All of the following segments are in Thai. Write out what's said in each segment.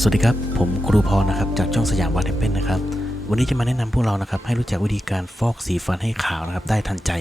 สวัสดีครับ ผมครูพรนะครับ จากช่องสยามวาเทมเปิลนะครับ วันนี้จะมาแนะนำพวกเรานะครับ ให้รู้จักวิธีการฟอกสีฟันให้ขาวนะครับ ได้ทันใจ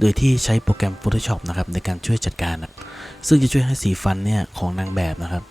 โดยที่ใช้โปรแกรม Photoshop นะครับ ในการช่วยจัดการนะซึ่งจะช่วยให้สีฟันเนี่ยของนางแบบนะครับ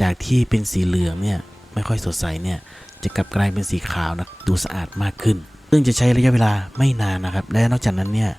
จากที่เป็นสีเหลืองเนี่ยไม่ค่อยสดใสเนี่ยจะกลับกลายเป็นสีขาวนะดูสะอาดมากขึ้น ซึ่งจะใช้ระยะเวลาไม่นานนะครับ และนอกจากนั้นเนี่ย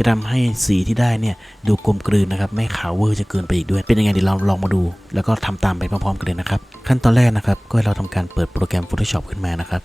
จะทำให้สีที่ได้เนี่ยดูกลมกลืนนะครับไม่ขาวเวอร์จะเกินไปอีกด้วย เป็นยังไงเดี๋ยวเราลองมาดู แล้วก็ทำตามไปพร้อมๆกันเลยนะครับ ขั้นตอนแรกนะครับ ก็ให้เราทำการเปิดโปรแกรม Photoshop ขึ้นมานะครับ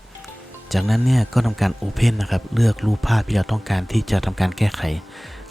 จากนั้นเนี่ยก็ทำการ Open นะครับเลือกรูปภาพที่เราต้องการที่จะทำการแก้ไข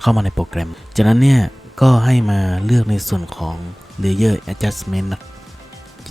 เข้ามาในโปรแกรม จากนั้นเนี่ยก็ให้มาเลือกในส่วนของ Layer Adjustment นะ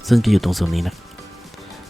ซึ่งจะอยู่ตรงส่วนนี้นะ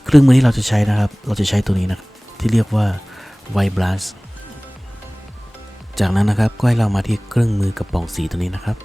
เครื่องมือที่เราจะใช้นะครับ เราจะใช้ตัวนี้นะที่เรียกว่า White Brush จากนั้นนะครับก็ให้เรามาที่เครื่องมือกระป๋องสีตัวนี้นะครับ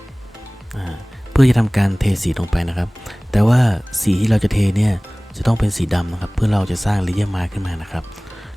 เพื่อจะทำการเทสีลงไปนะครับ แต่ว่าสีที่เราจะเทเนี่ยจะต้องเป็นสีดำนะครับ เพื่อเราจะสร้างเลเยอร์มาขึ้นมานะครับ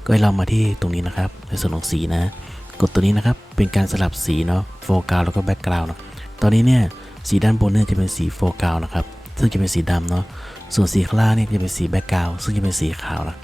ก็ให้เรามาที่ตรงนี้นะครับ ในส่วนของสีนะ กดตัวนี้นะครับเป็นการสลับสีเนาะโฟกัสแล้วก็แบ็กกราวน์นะตอนนี้เนี่ยสีด้านบนเนี่ยจะเป็นสีโฟกัสนะครับซึ่งจะเป็นสีดำเนาะส่วนสีข้างล่างเนี่ยจะเป็นสีแบ็กกราวน์ซึ่งจะเป็นสีขาวนะ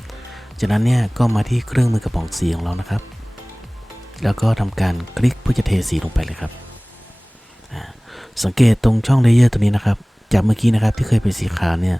จากนั้นเนี่ยก็มาที่เครื่องมือกระป๋องสีของเรานะครับ แล้วก็ทำการคลิกเพื่อจะเทสีลงไปเลยครับ สังเกตตรงช่องเลเยอร์ตัวนี้นะครับ จากเมื่อกี้นะครับที่เคยเป็นสีขาวเนี่ย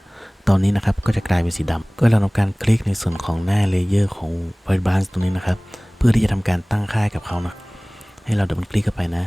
ตอนนี้นะครับก็จะกลายเป็นสีดำก็เราทำการคลิกในส่วนของหน้าเลเยอร์ของ White Balance ตรงนี้นะครับ เพื่อที่จะทำการตั้งค่ากับเขานะ ให้เราดับเบิลคลิกเข้าไปนะ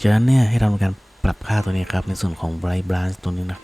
จากนั้นเนี่ยให้เราทำการปรับค่าตัวนี้ครับในส่วนของ Bright Balance ตัวนี้นะ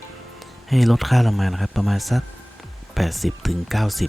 ให้ลดค่าลงมานะครับประมาณสัก 80ถึง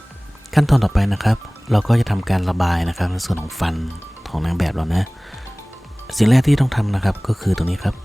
90 ขั้นตอนต่อไปนะครับ เราก็จะทำการระบายนะครับในส่วนของฟัน ของนางแบบเรานะ สิ่งแรกที่ต้องทำนะครับก็คือตรงนี้ครับ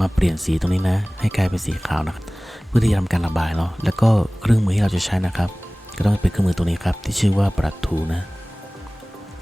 มาเปลี่ยนสีตรงนี้นะ ให้กลายเป็นสีขาวนะครับเพื่อที่จะทำการระบายเนาะแล้วก็เครื่องมือที่เราจะใช้นะครับ ก็ต้องเป็นเครื่องมือตัวนี้ครับ ที่ชื่อว่าปรัดทูนะ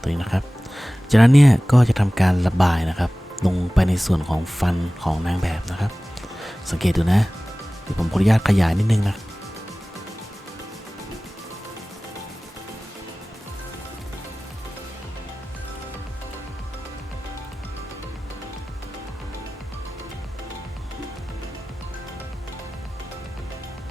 ตัวนี้นะครับ จากนั้นเนี่ยก็จะทำการระบายนะครับ ลงไปในส่วนของฟันของนางแบบนะครับ สังเกตดูนะเดี๋ยวผมขออนุญาตขยายนิดนึงนะ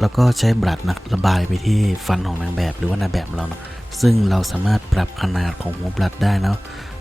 แล้วก็ใช้บรัดนะระบายไปที่ฟันของนางแบบหรือว่านางแบบเรานะซึ่งเราสามารถปรับขนาดของหัวบรัดได้นะ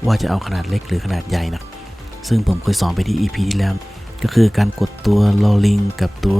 ว่าจะเอาขนาดเล็กหรือขนาดใหญ่นะซึ่งผมเคยสอนไปที่ EP ที่แล้ว ก็คือการกดตัวลอลิงกับตัว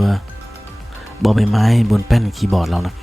บอใบไม้บนแป้นคีย์บอร์ดเรานะ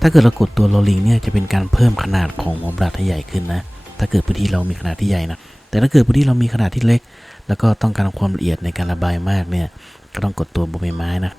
ถ้าเกิดเรากดตัวลอลิงเนี่ยจะเป็นการเพิ่มขนาดของหัวบรัดให้ใหญ่ขึ้นนะถ้าเกิดพื้นที่เรามีขนาดที่ใหญ่นะแต่ถ้าเกิดพื้นที่เรามีขนาดที่เล็ก แล้วก็ต้องการความละเอียดในการระบายมากเนี่ยก็ต้องกดตัวบอใบไม้นะ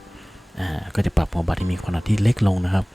ก็จะปรับหัวบัตรที่มีขนาดที่เล็กลงนะครับ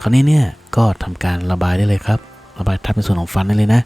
คราวนี้เนี่ยก็ทำการระบายได้เลยครับ ระบายทับในส่วนของฟันได้เลยนะ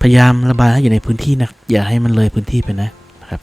พยายามระบายให้อยู่ในพื้นที่นะอย่าให้มันเลยพื้นที่ไปนะนะครับ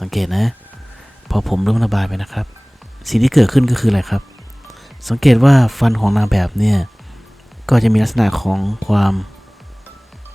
สังเกตนะ พอผมเริ่มระบายไปนะครับ สิ่งที่เกิดขึ้นก็คืออะไรครับ สังเกตว่าฟันของนางแบบเนี่ยก็จะมีลักษณะของความ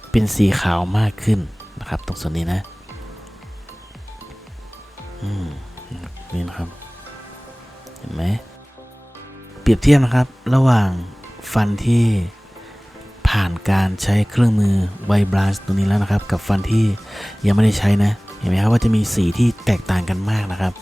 เป็นสีขาวมากขึ้นนะครับ ตรงส่วนนี้นะ นี่นะครับ เห็นไหม เปรียบเทียบนะครับ ระหว่างฟันที่ผ่านการใช้เครื่องมือไวบลัสตัวนี้แล้วนะครับ กับฟันที่ยังไม่ได้ใช้นะ เห็นไหมครับว่าจะมีสีที่แตกต่างกันมากนะครับ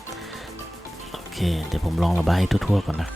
โอเค เดี๋ยวผมลองระบายให้ทั่วๆก่อนนะ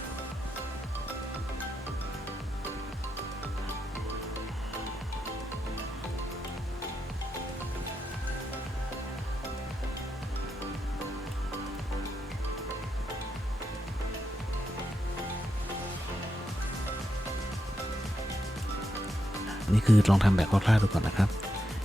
นี่คือลองทำแบบคร่าวๆดูก่อนนะครับ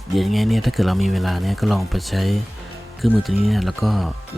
เดี๋ยวยังไงเนี่ยถ้าเกิดเรามีเวลาเนี่ยก็ลองไปใช้เครื่องมือตัวนี้เนี่ยแล้วก็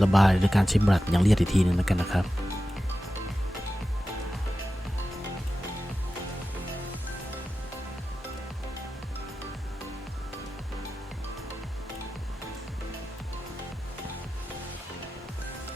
ระบายด้วยการใช้บรัดอย่างละเอียดอีกทีหนึงแล้วกันนะครับ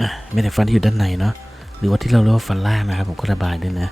อะไม่แต่ฟันที่อยู่ด้านในเนาะหรือว่าที่เราเรียกว่าฟันล่างนะครับ ผมก็ระบายด้วยนะ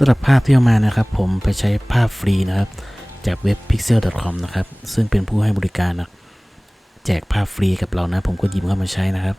สำหรับภาพที่เอามานะครับ ผมไปใช้ภาพฟรีนะครับ จากเว็บ pixel.com นะครับ ซึ่งเป็นผู้ให้บริการนะแจกภาพฟรีกับเรานะ ผมก็หยิบเข้ามาใช้นะครับ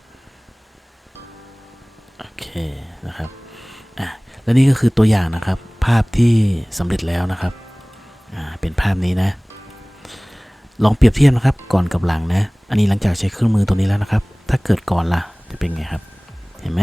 โอเคนะครับอะและนี่ก็คือตัวอย่างนะครับ ภาพที่สำเร็จแล้วนะครับอ่าเป็นภาพนี้นะ ลองเปรียบเทียบนะครับ ก่อนกับหลังนะ อันนี้หลังจากใช้เครื่องมือตัวนี้แล้วนะครับ ถ้าเกิดก่อนล่ะจะเป็นไงครับ เห็นไหม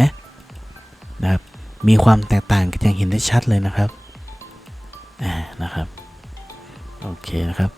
นะครับ มีความแตกต่างกันอย่างเห็นได้ชัดเลยนะครับอ่านะครับโอเคนะครับ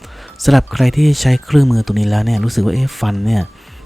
สำหรับใครที่ใช้เครื่องมือตัวนี้แล้วเนี่ยรู้สึกว่าเอ๊ะฟันเนี่ย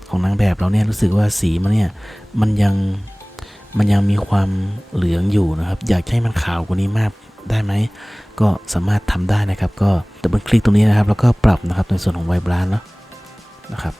ของนางแบบเราเนี่ยรู้สึกว่าสีมันเนี่ยมันยังมันยังมีความเหลืองอยู่นะครับ อยากให้มันขาวกว่านี้มากได้ไหมก็สามารถทำได้นะครับ ก็ดับเบิลคลิกตรงนี้นะครับ แล้วก็ปรับนะครับในส่วนของไวบรานเนาะนะครับ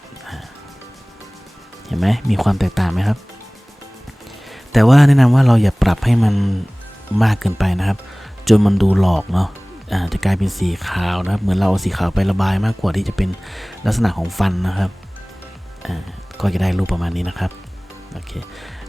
เห็นไหมมีความแตกต่างไหมครับ แต่ว่าแนะนำว่าเราอย่าปรับให้มันมากเกินไปนะครับ จนมันดูหลอกเนาะอาจะกลายเป็นสีขาวนะครับ เหมือนเราเอาสีขาวไประบายมากกว่าที่จะเป็นลักษณะของฟันนะครับก็จะได้รูปประมาณนี้นะครับโอเค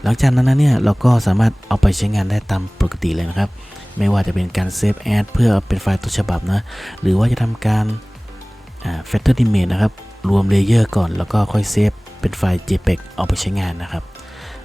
หลังจากนั้นนเนี่ยเราก็สามารถเอาไปใช้งานได้ตามปกติเลยนะครับ ไม่ว่าจะเป็นการเซฟแอดเพื่อเป็นไฟล์ต้นฉบับนะ หรือว่าจะทำการอ่า Factor Image นะครับ รวมเลเยอร์ก่อนแล้วก็ค่อยเซฟเป็นไฟล์ JPEG เอาไปใช้งานนะครับ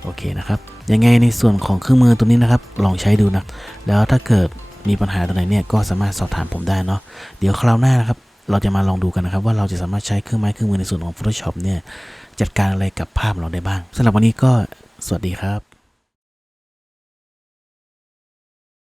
โอเคนะครับยังไงในส่วนของเครื่องมือตัวนี้นะครับ ลองใช้ดูนะ แล้วถ้าเกิดมีปัญหาตรงไหนเนี่ยก็สามารถสอบถามผมได้เนาะเดี๋ยวคราวหน้านะครับ เราจะมาลองดูกันนะครับ ว่าเราจะสามารถใช้เครื่องไม้เครื่องมือในส่วนของ Photoshop เนี่ยจัดการอะไรกับภาพเราได้บ้างสำหรับวันนี้ก็สวัสดีครับ